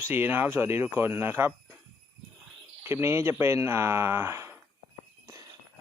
FC นะครับ สวัสดีทุกคนนะครับ คลิปนี้จะเป็นอ่า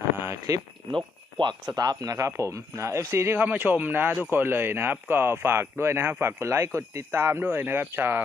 อ่าคลิปนกกวักสตาฟนะครับผมนะ FC ที่เข้ามาชมนะทุกคนเลยนะครับ ก็ฝากด้วยนะครับ ฝากกดไลค์กดติดตามด้วยนะครับทาง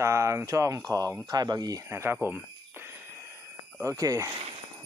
ทางช่องของค่ายบางอีนะครับผม โอเค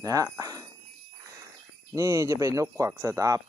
นะฮะนี่จะเป็นนกกวักสตาฟ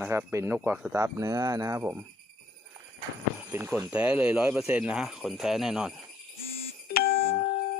นะครับ เป็นนกกวักสตาฟเนื้อนะครับผมเป็นขนแท้เลยร้อยเปอร์เซ็นต์นะฮะขนแท้แน่นอน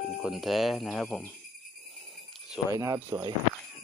เป็นขนแท้นะครับผม สวยนะครับสวย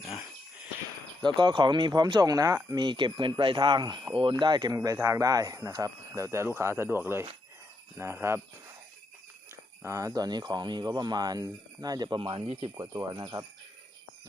นะแล้วก็ของมีพร้อมส่งนะฮะมีเก็บเงินปลายทางโอนได้เก็บเงินปลายทางได้นะครับแล้วแต่ลูกค้าสะดวกเลยนะครับอ่าตอนนี้ของมีก็ประมาณน่าจะประมาณ 20 กว่าตัวนะครับ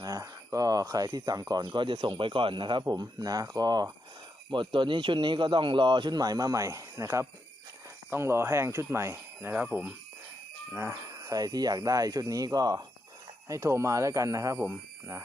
นะก็ใครที่สั่งก่อนก็จะส่งไปก่อนนะครับ ผมนะก็หมดตัวนี้ชุดนี้ก็ต้องรอชุดใหม่มาใหม่นะครับ ต้องรอแห้งชุดใหม่นะครับ ผมนะ ใครที่อยากได้ชุดนี้ก็ให้โทรมาแล้วกันนะครับผมนะ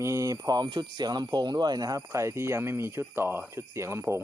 มีพร้อมชุดเสียงลำโพงด้วยนะครับ ใครที่ยังไม่มีชุดต่อชุดเสียงลำโพง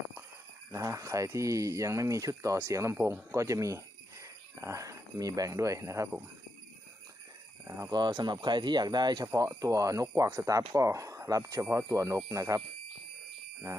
นะฮะใครที่ยังไม่มีชุดต่อเสียงลำโพงก็จะมีนะมีแบ่งด้วยนะครับผมแล้วก็สำหรับใครที่อยากได้เฉพาะตัวนกกวักสตาฟก็รับเฉพาะตัวนกนะครับนะ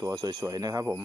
ตัวสวยๆนะครับผม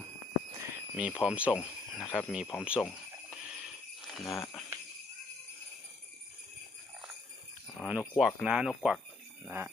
มีพร้อมส่งนะครับ มีพร้อมส่ง นะนกกวักนะนกกวักนะ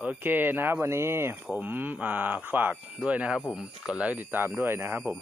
โอเคนะครับวันนี้ผมาฝากด้วยนะครับ ผมกดไลค์ติดตามด้วยนะครับผม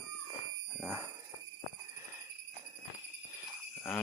นะ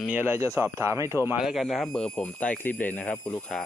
มีอะไรจะสอบถามให้โทรมาแล้วกันนะครับ เบอร์ผมใต้คลิปเลยนะครับ คุณลูกค้า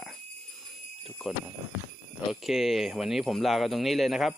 ทุกคนนะครับโอเค วันนี้ผมลากันตรงนี้เลยนะครับ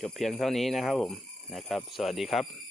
จบเพียงเท่านี้นะครับผมนะครับ สวัสดีครับ